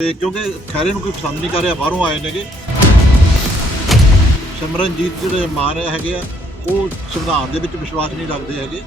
ਤੇ ਕਿਉਂਕਿ ਖੈਰੇ ਨੂੰ ਕੋਈ ਪਸੰਦ ਨਹੀਂ ਕਰ ਰਿਹਾ, ਬਾਹਰੋਂ ਆਏ ਨੇਗੇ। ਸਿਮਰਨਜੀਤ ਜਿਹੜੇ ਮਾਨ ਹੈਗੇ ਆ, ਉਹ ਸੰਵਿਧਾਨ ਦੇ ਵਿੱਚ ਵਿਸ਼ਵਾਸ ਨਹੀਂ ਰੱਖਦੇ ਹੈਗੇ।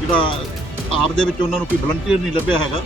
ਜਿਹੜਾ ਆਪ ਦੇ ਵਿੱਚ ਉਹਨਾਂ ਨੂੰ ਕੋਈ ਵਲੰਟੀਅਰ ਨਹੀਂ ਲੱਭਿਆ ਹੈਗਾ।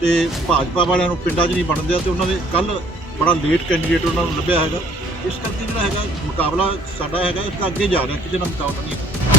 ਤੇ ਭਾਜਪਾ ਵਾਲਿਆਂ ਨੂੰ ਪਿੰਡਾਂ 'ਚ ਨਹੀਂ ਬਣਦੇ ਤੇ ਉਹਨਾਂ ਦੇ ਕੱਲ ਬੜਾ ਲੇਟ ਕੈਂਡੀਡੇਟ ਉਹਨਾਂ ਨੂੰ ਲੱਭਿਆ ਹੈਗਾ। ਇਸ ਕਰਕੇ ਜਿਹੜਾ ਹੈਗਾ, ਮੁਕਾਬਲਾ ਸਾਡਾ ਹੈਗਾ, ਇਸ ਦਾ ਅੱਗੇ ਜਾ ਰਿਹਾ, ਕਿਸੇ ਨਾਲ ਮੁਕਾਬਲਾ ਨਹੀਂ ਹੈ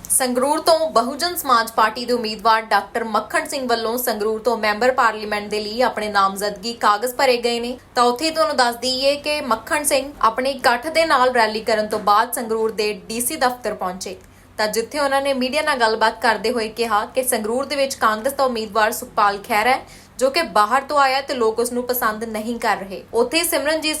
ਸੰਗਰੂਰ ਤੋਂ ਬਹੁਜਨ ਸਮਾਜ ਪਾਰਟੀ ਦੇ ਉਮੀਦਵਾਰ ਡਾਕਟਰ ਮੱਖਣ ਸਿੰਘ ਵੱਲੋਂ ਸੰਗਰੂਰ ਤੋਂ ਮੈਂਬਰ ਪਾਰਲੀਮੈਂਟ ਦੇ ਲਈ ਆਪਣੇ ਨਾਮਜ਼ਦਗੀ ਕਾਗਜ਼ ਭਰੇ ਗਏ ਨੇ। ਤਾਂ ਉੱਥੇ ਤੁਹਾਨੂੰ ਦੱਸ ਦਈਏ ਕਿ ਮੱਖਣ ਸਿੰਘ ਆਪਣੇ ਇਕੱਠ ਦੇ ਨਾਲ ਰੈਲੀ ਕਰਨ ਤੋਂ ਬਾਅਦ ਸੰਗਰੂਰ ਦੇ ਡੀਸੀ ਦਫ਼ਤਰ ਪਹੁੰਚੇ। ਤਾਂ ਜਿੱਥੇ ਉਹਨਾਂ ਨੇ ਮੀਡੀਆ ਨਾਲ ਗੱਲਬਾਤ ਕਰਦੇ ਹੋਏ ਕਿਹਾ ਕਿ ਸੰਗਰੂਰ ਦੇ ਵਿੱਚ ਕਾਂਗਰਸ ਦਾ ਉਮੀਦਵਾਰ ਸੁਖਪਾਲ ਖਹਿਰਾ ਹੈ। ਜੋ ਕਿ ਬਾਹਰ ਤੋਂ ਆਇਆ ਤੇ ਲੋਕ ਉਸ ਨੂੰ ਪਸੰਦ ਨਹੀਂ ਕਰ ਰਹੇ। ਉੱਥੇ ਸਿਮਰਨਜੀਤ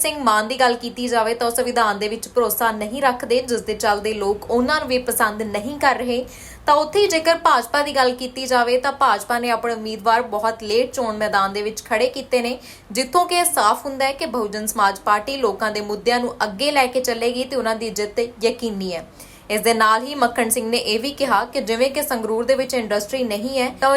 ਸਿੰਘ ਮਾਨ ਦੀ ਗੱਲ ਕੀਤੀ ਜਾਵੇ ਤਾਂ ਉਹ ਸੰਵਿਧਾਨ ਦੇ ਵਿੱਚ ਭਰੋਸਾ ਨਹੀਂ ਰੱਖਦੇ, ਜਿਸ ਦੇ ਚੱਲਦੇ ਲੋਕ ਉਹਨਾਂ ਨੂੰ ਵੀ ਪਸੰਦ ਨਹੀਂ ਕਰ ਰਹੇ। ਤਾਂ ਉੱਥੇ ਜੇਕਰ ਭਾਜਪਾ ਦੀ ਗੱਲ ਕੀਤੀ ਜਾਵੇ ਤਾਂ ਭਾਜਪਾ ਨੇ ਆਪਣੇ ਉਮੀਦਵਾਰ ਬਹੁਤ ਲੇਟ ਚੋਣ ਮੈਦਾਨ ਦੇ ਵਿੱਚ ਖੜੇ ਕੀਤੇ ਨੇ, ਜਿੱਥੋਂ ਕਿ ਇਹ ਸਾਫ਼ ਹੁੰਦਾ ਹੈ ਕਿ ਬਹੁਜਨ ਸਮਾਜ ਪਾਰਟੀ ਲੋਕਾਂ ਦੇ ਮੁੱਦਿਆਂ ਨੂੰ ਅੱਗੇ ਲੈ ਕੇ ਚੱਲੇਗੀ ਤੇ ਉਹਨਾਂ ਦੀ ਜਿੱਤ ਯਕੀਨੀ ਹੈ। ਇਸ ਦੇ ਨਾਲ ਹੀ ਮੱਖਣ ਸਿੰਘ ਨੇ ਇਹ ਵੀ ਕਿਹਾ ਕਿ ਜਿਵੇਂ ਕਿ ਸੰਗਰੂਰ ਦੇ ਵਿੱਚ ਇੰਡਸਟਰੀ ਨਹੀਂ ਹੈ ਤਾਂ ਉਹ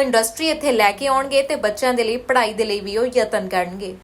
ਇੰਡਸਟਰੀ ਇੱਥੇ ਲੈ ਕੇ ਆਉਣਗੇ ਤੇ ਬੱਚਿਆਂ ਦੇ ਲਈ ਪੜ੍ਹਾਈ ਦੇ ਲਈ ਵੀ ਉਹ ਯਤਨ ਕਰਨਗੇ।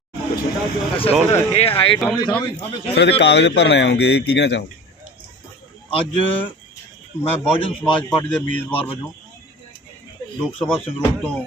ਇਹ ਹਾਈਟ ਸਰ ਇਹਦੇ ਕਾਗਜ਼ ਭਰਨੇ ਆਉਂਗੇ ਕੀ ਕਹਿਣਾ ਚਾਹੋਗੇ? ਅੱਜ ਮੈਂ ਬਹੁਜਨ ਸਮਾਜ ਪਾਰਟੀ ਦੇ ਉਮੀਦਵਾਰ ਵਜੋਂ ਲੋਕ ਸਭਾ ਸੰਗਰੂਰ ਤੋਂ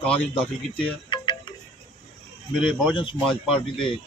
ਕਾਗਜ਼ ਦਾਖਲ ਕੀਤੇ ਆ। ਮੇਰੇ ਬਹੁਜਨ ਸਮਾਜ ਪਾਰਟੀ ਦੇ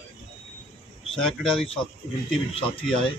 ਸੈਂਕੜਿਆਂ ਦੀ ਸਾਥ- ਗਿਣਤੀ ਵਿੱਚ ਸਾਥੀ ਆਏ।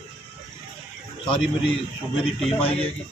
ਸਾਰੀ ਮੇਰੀ ਸੂਬੇ ਦੀ ਟੀਮ ਆਈ ਹੈਗੀ।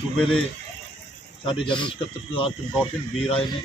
ਸੂਬੇ ਦੇ ਸਾਡੇ ਜਨਰਲ ਸਕੱਤਰ ਸਰਦਾਰ ਚਮਕੌਰ ਸਿੰਘ ਵੀਰ ਆਏ ਨੇ।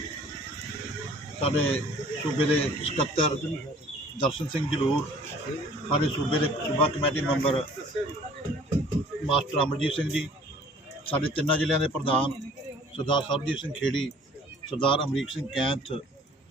ਸਾਡੇ ਸੂਬੇ ਦੇ ਸਕੱਤਰ ਦਰਸ਼ਨ ਸਿੰਘ ਜਲੂਰ ਸਾਡੇ ਸੂਬੇ ਦੇ ਸੂਬਾ committee member master Amarjit Singh ji ਸਾਡੇ ਤਿੰਨਾਂ ਜ਼ਿਲ੍ਹਿਆਂ ਦੇ ਪ੍ਰਧਾਨ ਸਰਦਾਰ ਸਰਬਜੀਤ ਸਿੰਘ ਖੇੜੀ ਸਰਦਾਰ ਅਮਰੀਕ ਸਿੰਘ ਕੈਂਥ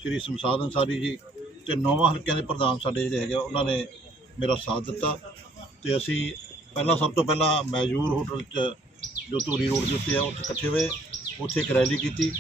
ਸ਼੍ਰੀ ਸਮਸਾਦ ਅੰਸਾਰੀ ਜੀ ਤੇ ਨੌਵਾਂ ਹਲਕਿਆਂ ਦੇ ਪ੍ਰਧਾਨ ਸਾਡੇ ਜਿਹੜੇ ਹੈਗੇ ਆ, ਉਹਨਾਂ ਨੇ ਮੇਰਾ ਸਾਥ ਦਿੱਤਾ ਤੇ ਅਸੀਂ ਪਹਿਲਾਂ ਸਭ ਤੋਂ ਪਹਿਲਾਂ ਮੈਜੂਰ ਹੋਟਲ 'ਚ ਜੋ ਧੂਰੀ ਰੋਡ ਦੇ ਉੱਤੇ ਆ ਉੱਥੇ ਇਕੱਠੇ ਹੋਏ ਉੱਥੇ ਇੱਕ ਰੈਲੀ ਕੀਤੀ।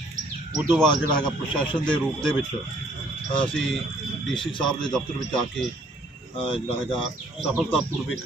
ਉਸ ਤੋਂ ਬਾਅਦ ਜਿਹੜਾ ਹੈਗਾ ਪ੍ਰਸ਼ਾਸਨ ਦੇ ਰੂਪ ਦੇ ਵਿੱਚ ਅ, ਅਸੀਂ ਡੀਸੀ ਸਾਹਿਬ ਦੇ ਦਫ਼ਤਰ ਵਿੱਚ ਆ ਕੇ ਜਿਹੜਾ ਹੈਗਾ ਸਫਲਤਾਪੂਰਵਕ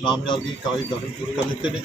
ਨਾਮਜ਼ਦਗੀ ਕਾਗਜ਼ ਦਾਖਲ ਕਰ ਦਿੱਤੇ ਨੇ।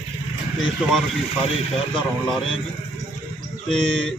ਤੇ ਇਸ ਤੋਂ ਬਾਅਦ ਅਸੀਂ ਸਾਰੇ ਸ਼ਹਿਰ ਦਾ ਰੌਣ ਲਾ ਰਹੇ ਹਾਂ ਤੇ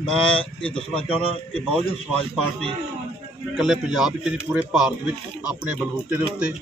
ਮੈਂ ਇਹ ਦੱਸਣਾ ਚਾਹੁੰਦਾ ਕਿ ਬਹੁਜਨ ਸਮਾਜ ਪਾਰਟੀ ਇਕੱਲੇ ਪੰਜਾਬ ਵਿੱਚ ਨਹੀਂ ਪੂਰੇ ਭਾਰਤ ਵਿੱਚ ਆਪਣੇ ਬਲਬੂਤੇ ਦੇ ਉੱਤੇ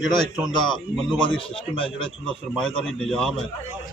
ਜਿਹੜਾ ਇੱਥੋਂ ਦਾ ਮਨੂਵਾਦੀ ਸਿਸਟਮ ਹੈ, ਜਿਹੜਾ ਇੱਥੋਂ ਦਾ ਸਰਮਾਏਦਾਰੀ ਨਿਜ਼ਾਮ ਹੈ,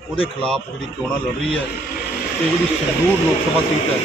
ਉਹਦੇ ਖਿਲਾਫ ਜਿਹੜੀ ਚੋਣਾਂ ਲੜ ਰਹੀ ਹੈ ਤੇ ਜਿਹੜੀ ਸੰਗਰੂਰ ਲੋਕ ਸਭਾ ਸੀਟ ਹੈ,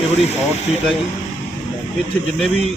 ਇਹ ਬੜੀ ਹੌਟ ਸੀਟ ਹੈ ਜੀ ਇੱਥੇ ਜਿੰਨੇ ਵੀ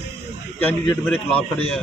ਕੈਂਡੀਡੇਟ ਮੇਰੇ ਖਿਲਾਫ ਖੜੇ ਆ,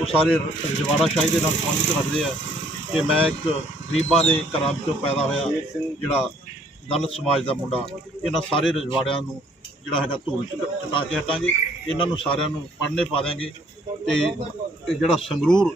ਉਹ ਸਾਰੇ ਰਜਵਾੜਾ ਸ਼ਾਹੀ ਦੇ ਨਾਲ ਸੰਬੰਧਿਤ ਰੱਖਦੇ ਆ। ਕਿ ਮੈਂ ਇੱਕ ਗਰੀਬਾਂ ਦੇ ਘਰਾਂ ਵਿੱਚੋਂ ਪੈਦਾ ਹੋਇਆ ਜਿਹੜਾ ਦਲਿਤ ਸਮਾਜ ਦਾ ਮੁੰਡਾ, ਇਹਨਾਂ ਸਾਰੇ ਰਜਵਾੜਿਆਂ ਨੂੰ ਜਿਹੜਾ ਹੈਗਾ ਧੂਲ ਚਟਾ ਕੇ ਹਟਾਂਗੇ ਇਹਨਾਂ ਨੂੰ ਸਾਰਿਆਂ ਨੂੰ ਪੜ੍ਹਨੇ ਪਾ ਦਿਆਂਗੇ ਤੇ ਇਹ ਜਿਹੜਾ ਸੰਗਰੂਰ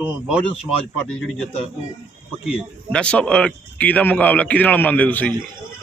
ਤੋਂ ਬਹੁਜਨ ਸਮਾਜ ਪਾਰਟੀ ਜਿਹੜੀ ਜਿੱਤ ਹੈ ਉਹ ਪੱਕੀ ਹੈ। ਡਾਕਟਰ ਸਾਹਿਬ ਕਿਹਦਾ ਮੁਕਾਬਲਾ ਕਿਹਦੇ ਨਾਲ ਮੰਨਦੇ ਤੁਸੀਂ ਜੀ?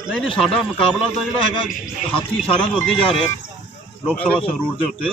ਨਹੀਂ ਨਹੀਂ ਸਾਡਾ ਮੁਕਾਬਲਾ ਤਾਂ ਜਿਹੜਾ ਹੈਗਾ ਹਾਥੀ ਸਾਰਿਆਂ ਤੋਂ ਅੱਗੇ ਜਾ ਰਿਹਾ ਲੋਕ ਸਭਾ ਸੰਗਰੂਰ ਦੇ ਉੱਤੇ।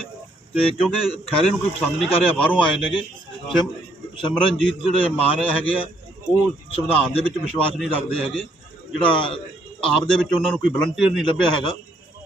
ਤੇ ਕਿਉਂਕਿ ਖੈਰੇ ਨੂੰ ਕੋਈ ਪਸੰਦ ਨਹੀਂ ਕਰ ਰਿਹਾ ਬਾਹਰੋਂ ਆਏ ਨੇਗੇ। ਸਿਮ ਸਿਮਰਨਜੀਤ ਜਿਹੜੇ ਮਾਨ ਹੈਗੇ ਆ ਉਹ ਸੰਵਿਧਾਨ ਦੇ ਵਿੱਚ ਵਿਸ਼ਵਾਸ ਨਹੀਂ ਰੱਖਦੇ ਹੈਗੇ। ਜਿਹੜਾ ਆਪ ਦੇ ਵਿੱਚ ਉਹਨਾਂ ਨੂੰ ਕੋਈ ਵਲੰਟੀਅਰ ਨਹੀਂ ਲੱਭਿਆ ਹੈਗਾ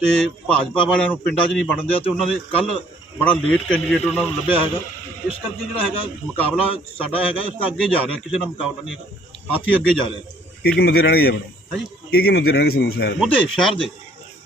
ਤੇ ਭਾਜਪਾ ਵਾਲਿਆਂ ਨੂੰ ਪਿੰਡਾਂ 'ਚ ਨਹੀਂ ਬਣਦੇ ਤੇ ਉਹਨਾਂ ਦੇ ਕੱਲ ਬੜਾ ਲੇਟ ਕੈਂਡੀਡੇਟ ਉਹਨਾਂ ਨੂੰ ਲੱਭਿਆ ਹੈਗਾ। ਇਸ ਕਰਕੇ ਜਿਹੜਾ ਹੈਗਾ ਮੁਕਾਬਲਾ ਸਾਡਾ ਹੈਗਾ ਇਸ ਦਾ ਅੱਗੇ ਜਾ ਰਿਹਾ ਕਿਸੇ ਨਾਲ ਮੁਕਾਬਲਾ ਨਹੀਂ ਹੈਗਾ। ਹਾਥੀ ਅੱਗੇ ਜਾ ਰਿਹਾ। ਕੀ ਕੀ ਮੁੱਦੇ ਰਹਿਣਗੇ ਆਪਣੇ? ਹਾਂਜੀ? ਕੀ ਕੀ ਮੁੱਦੇ ਰਹਿਣਗੇ ਸੰਗਰੂਰ ਸ਼ਹਿਰ ਦੇ? ਮੁੱਦੇ ਸ਼ਹਿਰ ਦੇ।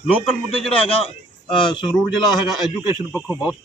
ਲੋਕਲ ਮੁੱਦੇ ਜਿਹੜਾ ਹੈਗਾ ਸੰਗਰੂਰ ਜ਼ਿਲ੍ਹਾ ਹੈਗਾ ਐਜੂਕੇਸ਼ਨ ਪੱਖੋਂ ਬਹੁਤ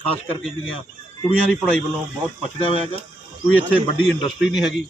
ਖਾਸ ਕਰਕੇ ਜਿਹੜੀਆਂ ਕੁੜੀਆਂ ਦੀ ਪੜ੍ਹਾਈ ਵੱਲੋਂ ਬਹੁਤ ਪਛੜਿਆ ਹੋਇਆ ਹੈਗਾ। ਕੋਈ ਇੱਥੇ ਵੱਡੀ ਇੰਡਸਟਰੀ ਨਹੀਂ ਹੈਗੀ।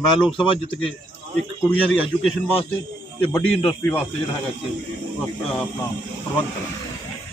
ਮੈਂ ਲੋਕ ਸਭਾ ਜਿੱਤ ਕੇ ਇੱਕ ਕੁੜੀਆਂ ਦੀ ਐਜੂਕੇਸ਼ਨ ਵਾਸਤੇ ਤੇ ਵੱਡੀ ਇੰਡਸਟਰੀ ਵਾਸਤੇ ਜਿਹੜਾ ਹੈਗਾ ਇੱਥੇ ਅ, ਆਪਣਾ ਪ੍ਰਬੰਧ ਕਰਾਂ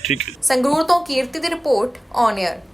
ਠੀਕ ਹੈ ਸੰਗਰੂਰ ਤੋਂ ਕੀਰਤੀ ਦੀ ਰਿਪੋਰਟ ਔਨ 에ਅਰ